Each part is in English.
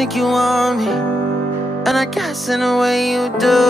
like you want me, and I guess in a way you do.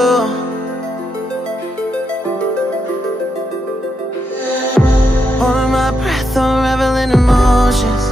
Holding my breath, unraveling emotions.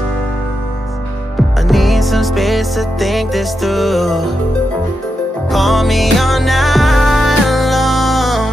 I need some space to think this through. Call me all night long.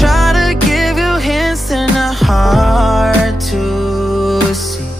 Try to give you hints and a hard to see.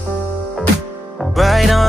Right on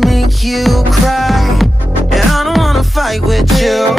make you cry. And I don't wanna fight with you.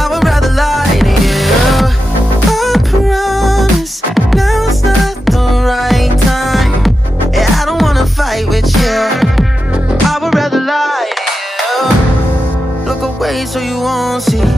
I would rather lie to you. I promise not the right time. I don't wanna fight with you. I would rather lie to you. Look away so you won't see.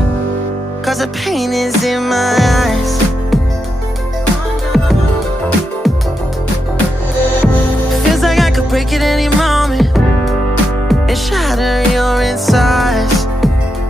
Cause the pain is in my eyes. And shatter your insides.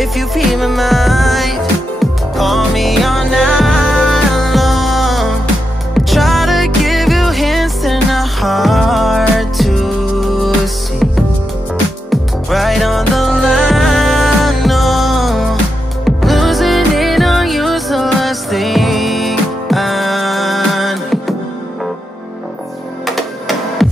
If you feel my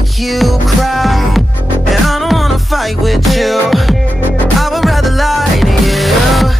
make you cry. And I don't wanna fight with you. I would rather lie to you.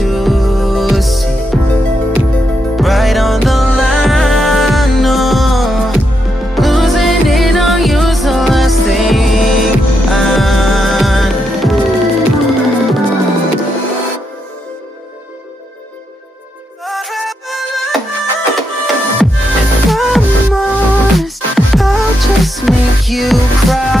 Make you cry.